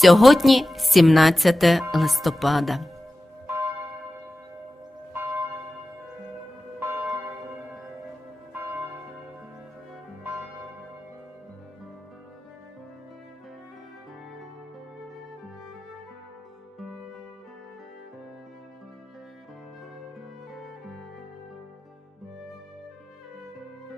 Сьогодні 17 листопада.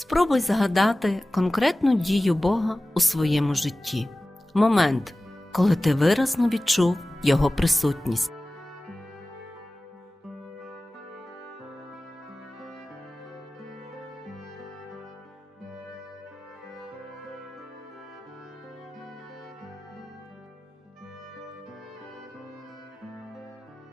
Спробуй згадати конкретну дію Бога у своєму житті. Момент, коли ти виразно відчув Його присутність.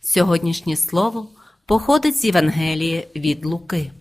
Сьогоднішнє слово походить з Євангелія від Луки.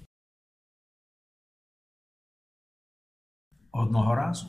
Одного разу,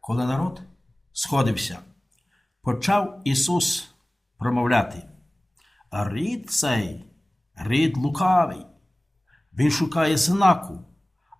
коли народ сходився, почав Ісус промовляти: Рід цей, рід лукавий. Він шукає знаку,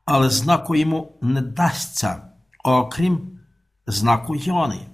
але знаку йому не дасться, окрім знаку Йони.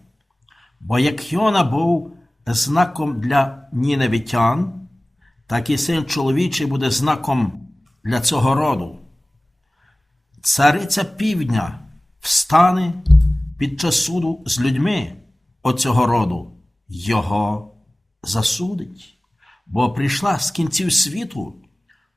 Бо як Йона був знаком для ніневітян, так і син чоловічий буде знаком для цього роду. Цариця півдня встане під час суду з людьми оцього роду, його засудить, бо прийшла з кінців світу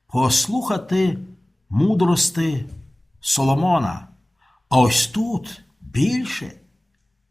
послухати мудрости Соломона, а ось тут більше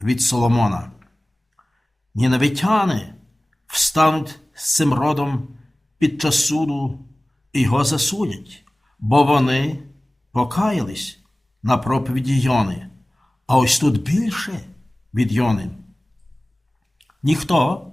від Соломона. Нінавитяни встануть з цим родом під час суду його засудять, бо вони покаялись на проповіді Йони, а ось тут більше від Йони. Ніхто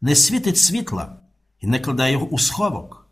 не світить світла і не кладе його у сховок,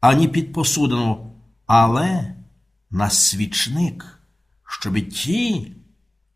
ані під посудину, але на свічник, щоб і ті,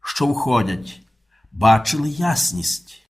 що входять, бачили ясність.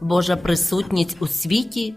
Божа присутність у світі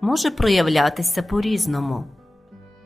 може проявлятися по-різному.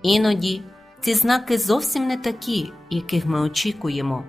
Іноді ці знаки зовсім не такі, яких ми очікуємо.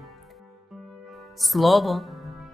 Слово,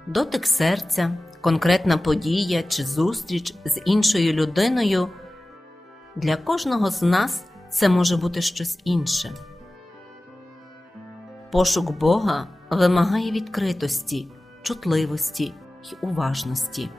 дотик серця, конкретна подія чи зустріч з іншою людиною для кожного з нас це може бути щось інше. Пошук Бога вимагає відкритості, чутливості й уважності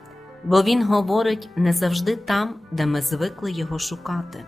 бо Він говорить не завжди там, де ми звикли його шукати.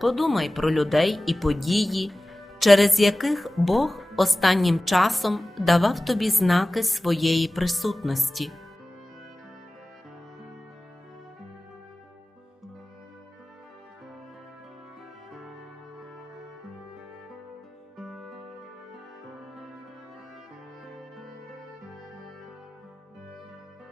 Подумай про людей і події, через яких Бог останнім часом давав тобі знаки своєї присутності.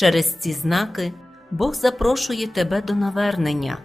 Через ці знаки Бог запрошує тебе до навернення,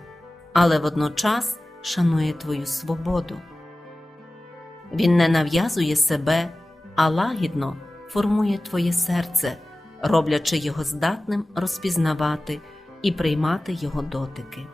але водночас шанує твою свободу. Він не нав'язує себе, а лагідно формує твоє серце, роблячи його здатним розпізнавати і приймати його дотики.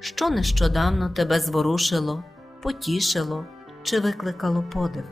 Що нещодавно тебе зворушило, потішило чи викликало подив?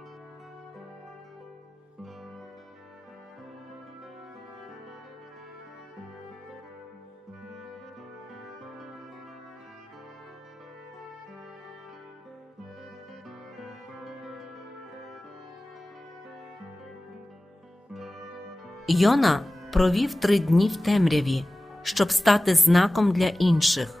Йона провів три дні в темряві, щоб стати знаком для інших.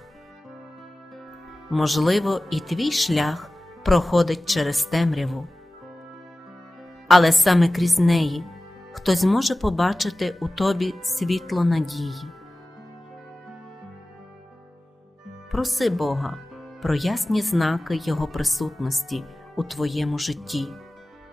можливо, і твій шлях проходить через темряву. Але саме крізь неї хтось може побачити у тобі світло надії. Проси Бога про ясні знаки Його присутності у твоєму житті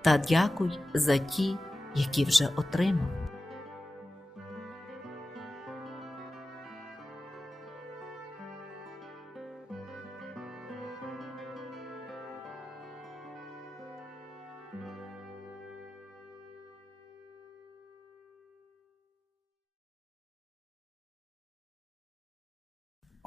та дякуй за ті, які вже отримав.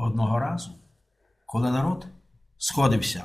Одного разу, коли народ сходився,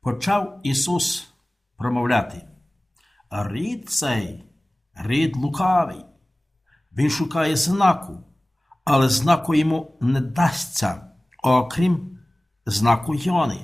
почав Ісус промовляти: Рід цей, рід лукавий. Він шукає знаку, але знаку йому не дасться, окрім знаку Йони.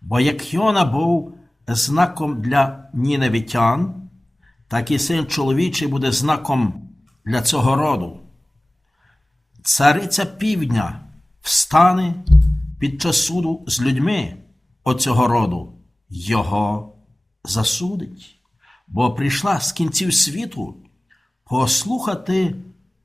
Бо як Йона був знаком для ніневітян, так і син чоловічий буде знаком для цього роду. Цариця півдня встане під час суду з людьми оцього роду, його засудить, бо прийшла з кінців світу послухати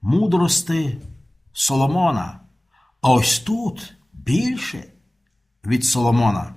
мудрости Соломона. А ось тут більше від Соломона.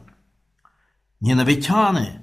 Нінавитяни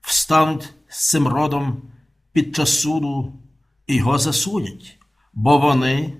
встануть з цим родом під час суду і його засудять, бо вони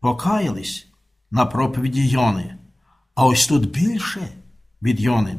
покаялись на проповіді Йони. А ось тут більше від Йони.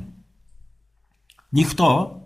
Ніхто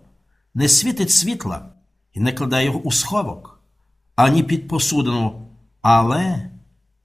не світить світла і не кладе його у сховок, ані під посудину, але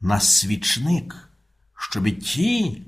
на свічник, щоб ті,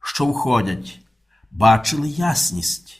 що входять, бачили ясність.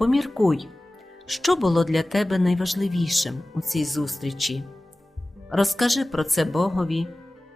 Поміркуй, що було для тебе найважливішим у цій зустрічі. Розкажи про це Богові,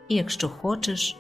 і, якщо хочеш,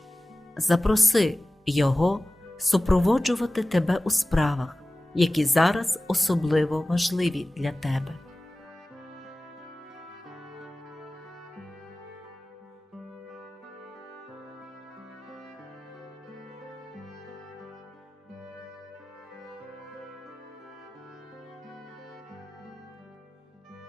запроси Його супроводжувати тебе у справах, які зараз особливо важливі для тебе.